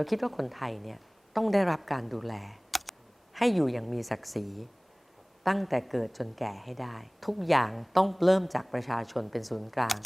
เราคิดว่าคนไทยเนี่ยต้องได้รับการดูแล ให้อยู่อย่างมีศักดิ์ศรี ตั้งแต่เกิดจนแก่ให้ได้ ทุกอย่างต้องเริ่มจากประชาชนเป็นศูนย์กลาง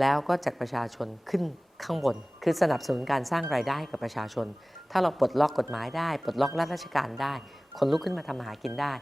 แล้วก็จากประชาชนขึ้นข้างบน คือสนับสนุนการสร้างรายได้กับประชาชน ถ้าเราปลดล็อกกฎหมายได้ปลดล็อกรัฐราชการได้ คนลุกขึ้นมาทำหากินได้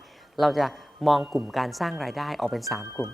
เราจะมองกลุ่มการสร้างรายได้ออกเป็น 3 กลุ่ม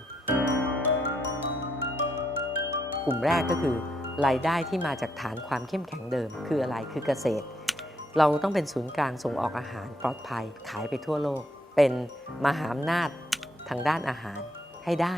กลุ่มแรกก็คือ รายได้ที่มาจากฐานความเข้มแข็งเดิม คืออะไรคือเกษตร เราต้องเป็นศูนย์กลางส่งออกอาหารปลอดภัยขายไปทั่วโลก เป็นมหาอำนาจทางด้านอาหารให้ได้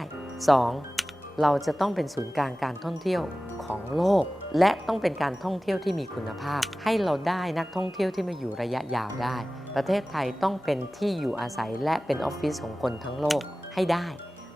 2. เราจะต้องเป็นศูนย์กลางการท่องเที่ยวของโลก และต้องเป็นการท่องเที่ยวที่มีคุณภาพ ให้เราได้นักท่องเที่ยวที่มาอยู่ระยะยาวได้ ประเทศไทยต้องเป็นที่อยู่อาศัยและเป็นออฟฟิศของคนทั้งโลกให้ได้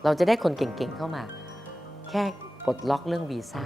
เราจะได้คนเก่งๆเข้ามา แค่ปลดล็อกเรื่องวีซ่า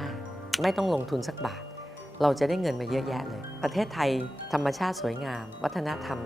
ไม่ต้องลงทุนสักบาท เราจะได้เงินมาเยอะแยะเลย ประเทศไทยธรรมชาติสวยงาม วัฒนธรรม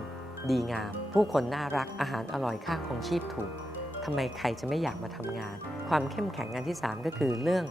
ดีงาม ผู้คนน่ารักอาหารอร่อยค่าของชีพถูกทำไมใครจะไม่อยากมาทำงาน ความเข้มแข็งอันที่ 3 ก็คือเรื่อง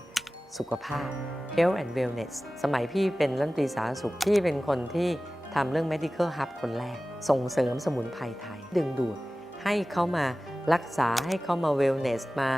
สุขภาพ health and wellness สมัยพี่เป็นรัฐมนตรีสาธารณสุขพี่เป็นคนที่ทำเรื่อง medical hub คนแรก ส่งเสริมสมุนไพรไทย ดึงดูด ให้เขามารักษาให้เขามา wellness มา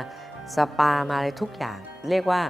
สปามาอะไรทุกอย่าง เรียกว่า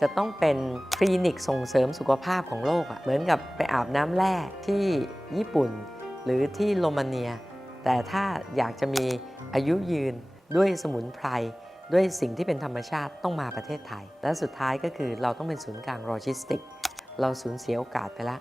จะต้องเป็นคลินิกส่งเสริมสุขภาพของโลกอะเหมือนกับไปอาบน้ำแร่ที่ญี่ปุ่น หรือที่โรมาเนีย แต่ถ้าอยากจะมีอายุยืนด้วยสมุนไพรด้วยสิ่งที่เป็นธรรมชาติต้องมาประเทศไทย และสุดท้ายก็คือเราต้องเป็นศูนย์กลางโลจิสติก เราสูญเสียโอกาสไปละ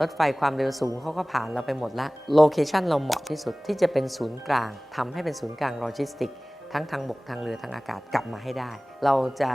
รถไฟความเร็วสูงเขาก็ผ่านเราไปหมดละโลเคชันเราเหมาะที่สุดที่จะเป็นศูนย์กลางทำให้เป็นศูนย์กลางโลจิสติก ทั้งทางบกทางเรือทางอากาศกลับมาให้ได้ เราจะ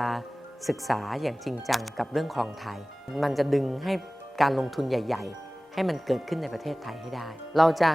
ศึกษาอย่างจริงจังกับเรื่องคลองไทย มันจะดึงให้การลงทุนใหญ่ ๆ ให้มันเกิดขึ้นในประเทศไทยให้ได้ เราจะ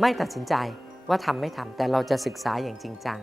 ไม่ตัดสินใจว่าทำไม่ทำแต่เราจะศึกษาอย่างจริงจัง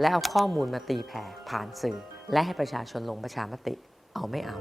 และเอาข้อมูลมาตีแผ่ผ่านสื่อ และให้ประชาชนลงประชามติเอาไม่เอา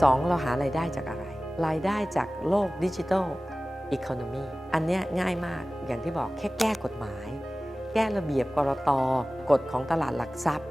2. เราหารายได้จากอะไร รายได้จากโลกดิจิทัลอีโคโนมีอันนี้ง่ายมากอย่างที่บอกแค่แก้กฎหมาย แก้ระเบียบกรตกฎของตลาดหลักทรัพย์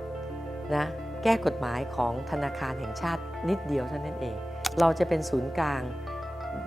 นะแก้กฎหมายของธนาคารแห่งชาตินิดเดียวเท่านั้นเอง เราจะเป็นศูนย์กลาง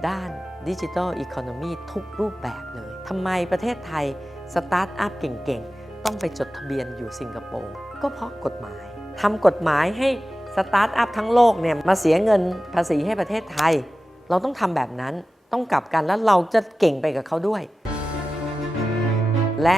ด้านดิจิทัลอีโคโนมีทุกรูปแบบเลยทำไมประเทศไทยสตาร์ทอัพเก่งๆ ต้องไปจดทะเบียนอยู่สิงคโปร์ก็เพราะกฎหมายทำกฎหมายให้สตาร์ทอัพทั้งโลกเนี่ยมาเสียเงินภาษีให้ประเทศไทย เราต้องทำแบบนั้นต้องกลับกันแล้วเราจะเก่งไปกับเขาด้วย และ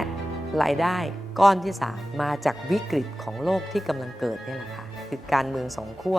รายได้ ก้อนที่ 3 มาจากวิกฤตของโลกที่กำลังเกิดนี่แหละค่ะคือการเมืองสองขั้ว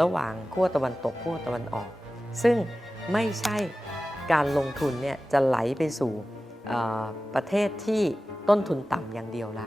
ระหว่างขั้วตะวันตกขั้วตะวันออก ซึ่งไม่ใช่การลงทุนเนี่ยจะไหลไปสู่ประเทศที่ต้นทุนต่ำอย่างเดียวละ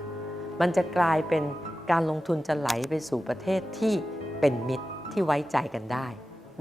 มันจะกลายเป็นการลงทุนจะไหลไปสู่ประเทศที่เป็นมิตรที่ไว้ใจกันได้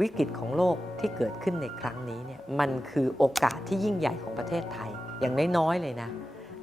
วิกฤตของโลกที่เกิดขึ้นในครั้งนี้เนี่ยมันคือโอกาสที่ยิ่งใหญ่ของประเทศไทยอย่างน้อยๆเลยนะ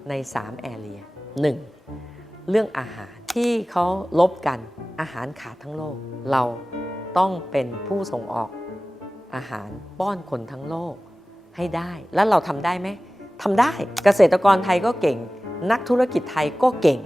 ใน 3 แอเรีย 1. เรื่องอาหารที่เขาลบกันอาหารขาดทั้งโลก เราต้องเป็นผู้ส่งออกอาหารป้อนคนทั้งโลกให้ได้ แล้วเราทำได้ไหมทำได้เกษตรกรไทยก็เก่ง นักธุรกิจไทยก็เก่ง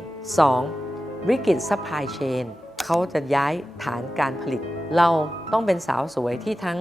2. วิกฤตซัพพลายเชนเขาจะย้ายฐานการผลิต เราต้องเป็นสาวสวยที่ทั้ง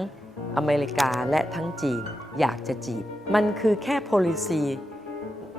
อเมริกาและทั้งจีนอยากจะจีบ มันคือแค่ policy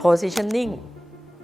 positioning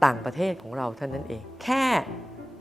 ต่างประเทศของเราเท่านั้นเอง แค่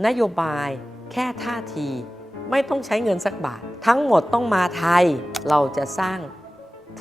นโยบาย แค่ท่าที ไม่ต้องใช้เงินสักบาท ทั้งหมดต้องมาไทยเราจะสร้าง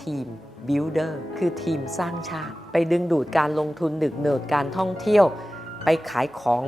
ทีม builder คือทีมสร้างชาติ ไปดึงดูดการลงทุนดึกเนิดการท่องเที่ยว ไปขายของ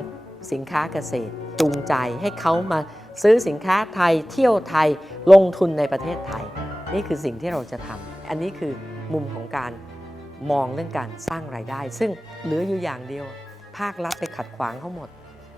สินค้าเกษตร จูงใจให้เขามาซื้อสินค้าไทยเที่ยวไทยลงทุนในประเทศไทย นี่คือสิ่งที่เราจะทำอันนี้คือมุมของการมองเรื่องการสร้างรายได้ ซึ่งเหลืออยู่อย่างเดียว ภาครัฐไปขัดขวางเขาหมด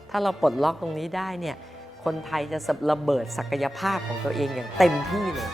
ถ้าเราปลดล็อกตรงนี้ได้เนี่ยคนไทยจะระเบิดศักยภาพของตัวเองอย่างเต็มที่เลย